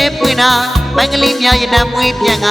မတစ်ချိန်နဲ့ပွင့်တာမင်္ဂလိမြရနမွေးပြန်က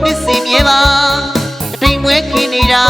ပစ္စည်းမြဲပါအထိန်မွဲခင်းနေတာ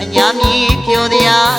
အညာမီဖြိုတရား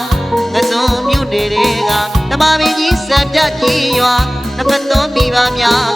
ငစုံမြို့တွေတွေကတမမင်းကြီးစံပြကြီးရွာတစ်ဖက်သောမိဘများ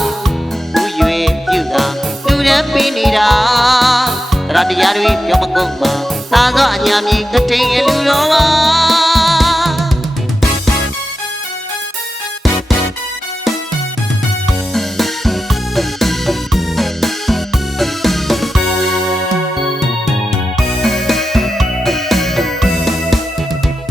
ကိုလူရွယ်ပြုတာလူရန်ပေးနေတာတရားတရားတွေပြောမကုန်ပါသာသောအညာမီကထိန်ရဲ့လူတော်ပါ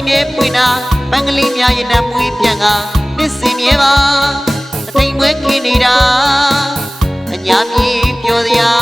ချိန်နဲ့ပွင့်တာမင်္ဂလိမြရနမွေးပြန်ကပစ္စည်းမြဲပါအထိန်မွဲခင်းနေတာအညာမြေပျော်စရာ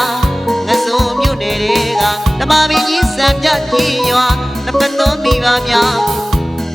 ငဆိုးမြို့နယ်တွေကဓမ္မမင်းကြီးစံပြကြီးရွာတစ်ဖက်သောမိဘများ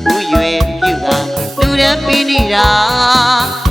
လူရွယ်ပြုကလူရန်ပေးနေတာ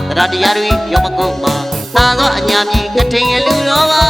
တရားတရားတွေပြောမကုန်ပါသာသောအညာမြေကထိန်ရဲ့လူတော်ပါ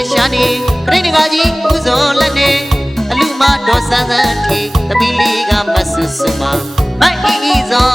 ပြိုင်ဆက်ရှာနေပြိတ္တကကြီးဥဇော်လက်နေအလူမတော်ဆန်းဆန်းထီတပီလေးကမဆူဆူမမိုက်အီအီဇော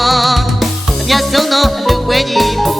အမျက်ဆုံးသောအလူပွဲကြီးမူ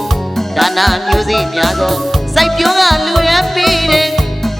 ဒါနာမျိုးစိများသောစိုက်ပြိုးကလူရန်ပေးတဲ့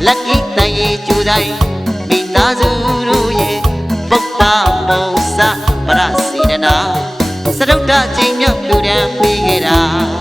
လက်ကီတန်ရီကျူတိုင်းမိသားစုတို့ရဲ့ပုပ္ပမောစမရစေတနာစရုဒ္ဒချိန်မြောက်လူရန်ပေးခဲ့တာ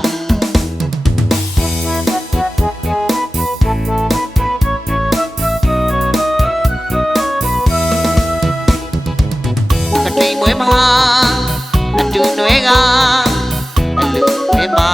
လူဝဲမှာ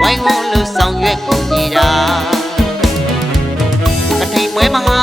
ဝိုင်းဝန်းလူဆောင်ရွက်ကိုနေတာကတိမ်မွေးမဟာ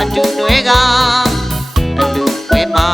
အတူနွဲကအလူဝဲမှာ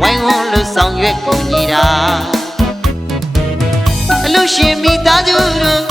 ဝိုင်းဝန်းလူဆောင်ရွက်ကိုနေတာအလူရှင်မိသားစုတို့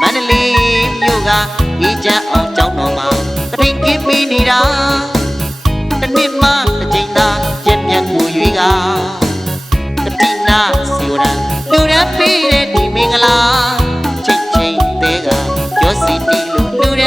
မန္တလေးမြို့ကဤချမ်းအောင်ကျောင်းတော်မှာကတိမ်ကင်းပြီးနေတာ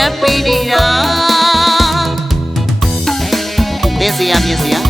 လို့လူရန်ပေးနေတာသင်စရာမြင်စရာ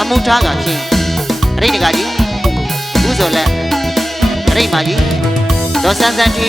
အမှုထားကဖြင့်အရိတ်တကကြီးဥဇော်လက်အရိတ်မကြီးဒေါ်ဆန်းဆန်းတီ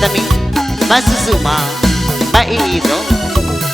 သမီးမဆူဆူမမအေးအေးစော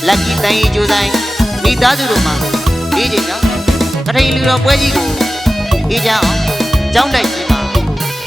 လက်ကီတန်ရီကျိုးဆိုင်မိသားစုတို့မှာဒီချိန်နော်ကထိန်လူတော်ပွဲကြီးကိုအေးကြအောင်ကြောင်းတိုက်ကြီးမှာ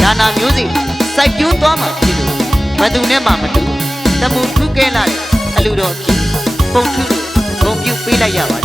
ဒါနာမျိုးစီစိုက်ပြိုးသွားမှာဖြစ်လို့ ဘယ်သူနဲ့မှမတူတပူထုကဲလာတဲ့အလူတော်ဖြစ်ပုံထုလို့ဂုံပြုတ်ပေးလိုက်ရပါတယ်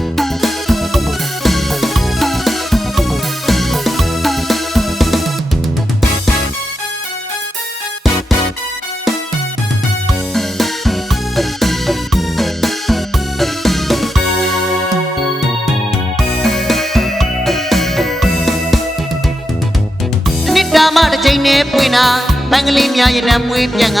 မတစ်ချိန်နဲ့ပွင့်တာမင်္ဂလိမြရနမွေးပြန်က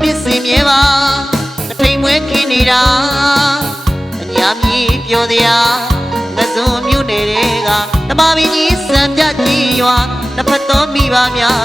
ပစ္စည်းမြဲပါအထိန်မွဲခင်းနေတာအညာမီပျော်တရားငစုံမြို့နယ်တွေကတမမင်းကြီးစံပြကြီးရွာတစ်ဖက်သောမိဘများ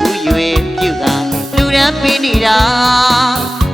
ကိုလူရွယ်ပြုကလူရန်ပေးနေတာ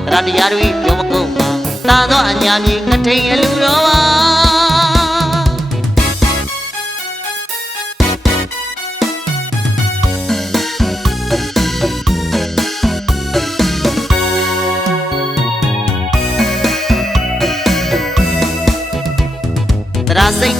တရားတရားတွေပြောမကုန်ပါသာသောအညာမီကထိန်ရဲ့လူ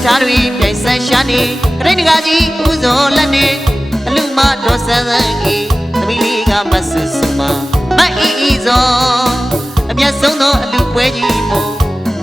တရာစိတ်ထားတွေပြိုင်ဆိုင်ရှာနေခရိတ်တကာကြီးဥဇော်လက်နေအလူမတော်ဆန်းဆန်းကြီးသမီးလေးကမဆူဆူမမအီအီဇောအမျက်ဆုံးသောအလူပွဲကြီးမို့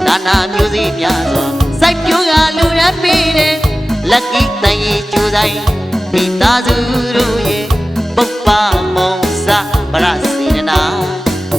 ဒါနာမျိုးစီများစွာစိုက်ပြိုးကလူရန်ပေးတဲ့လက်ကီတန်ရီကျူဆိုင်မိသားစုတို့ရဲ့ပုပ္ပမောစဗရစီရနာ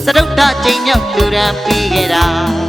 စရုဒ္ဒချိန်မြောက်လူရန်ပေးခဲ့တာ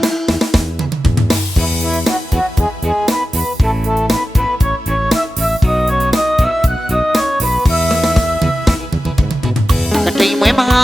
ဟာ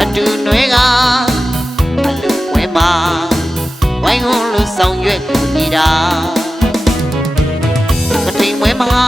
အတူနွဲကအလူဝဲမှာကူညီတာကတိမ်ဝဲမှာ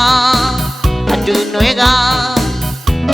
အတူနွဲက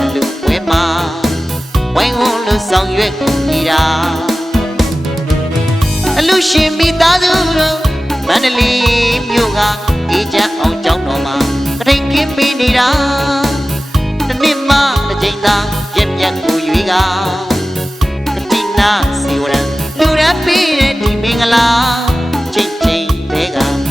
အလူဝဲမှာဝိုင်းဝန်းလို့ဆောင်ရွက်ကူညီတာအလူရှင်မိသားစုတို့မန္တလေးမြို့